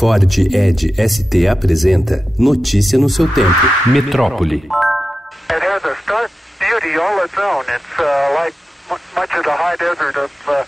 Ford Ed ST apresenta Notícia no seu tempo. Metrópole. It has a stark beauty all its own. It's uh, like much of the high desert of uh,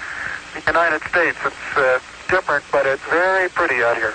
the United States. It's uh, different, but it's very pretty out here.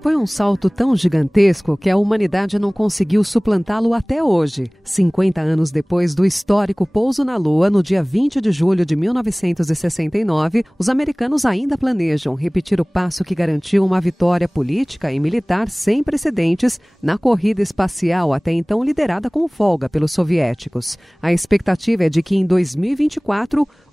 Foi um salto tão gigantesco que a humanidade não conseguiu suplantá-lo até hoje. 50 anos depois do histórico pouso na Lua, no dia 20 de julho de 1969, os americanos ainda planejam repetir o passo que garantiu uma vitória política e militar sem precedentes na corrida espacial, até então liderada com folga pelos soviéticos. A expectativa é de que em 2024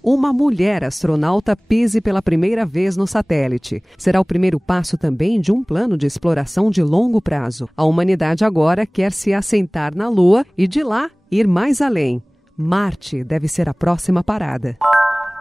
uma mulher astronauta pise pela primeira vez no satélite. Será o primeiro passo também de um plano de exploração de longo prazo. A humanidade agora quer se assentar na Lua e de lá ir mais além. Marte deve ser a próxima parada.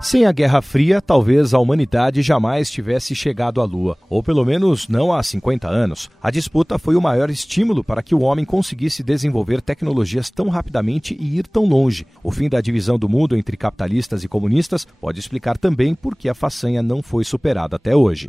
Sem a Guerra Fria, talvez a humanidade jamais tivesse chegado à Lua, ou pelo menos não há 50 anos. A disputa foi o maior estímulo para que o homem conseguisse desenvolver tecnologias tão rapidamente e ir tão longe. O fim da divisão do mundo entre capitalistas e comunistas pode explicar também por que a façanha não foi superada até hoje.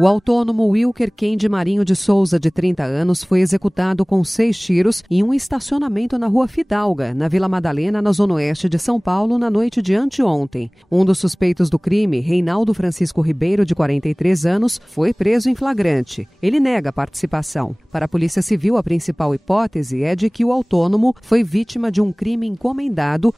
O autônomo Wilker Kendi Marinho de Souza, de 30 anos, foi executado com seis tiros em um estacionamento na rua Fidalga, na Vila Madalena, na zona oeste de São Paulo, na noite de anteontem. Um dos suspeitos do crime, Reinaldo Francisco Ribeiro, de 43 anos, foi preso em flagrante. Ele nega a participação. Para a Polícia Civil, a principal hipótese é de que o autônomo foi vítima de um crime encomendado,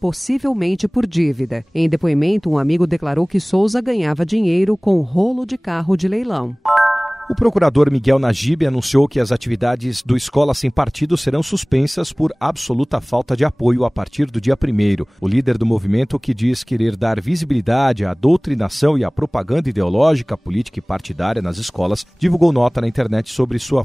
possivelmente por dívida. Em depoimento, um amigo declarou que Souza ganhava dinheiro com rolo de carro de leilão. www.thepetshow.com。O procurador Miguel Najib anunciou que as atividades do Escola Sem Partido serão suspensas por absoluta falta de apoio a partir do dia 1. O líder do movimento, que diz querer dar visibilidade à doutrinação e à propaganda ideológica, política e partidária nas escolas, divulgou nota na internet sobre sua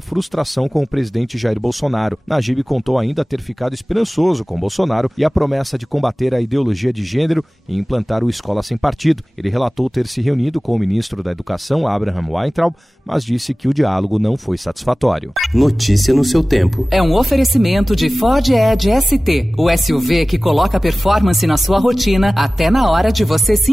frustração com o presidente Jair Bolsonaro. Najib contou ainda ter ficado esperançoso com Bolsonaro e a promessa de combater a ideologia de gênero e implantar o Escola Sem Partido. Ele relatou ter se reunido com o ministro da Educação, Abraham Weintraub, mas disse que o diálogo não foi satisfatório. Notícia no seu tempo. É um oferecimento de Ford Edge ST, o SUV que coloca performance na sua rotina até na hora de você se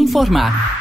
informar.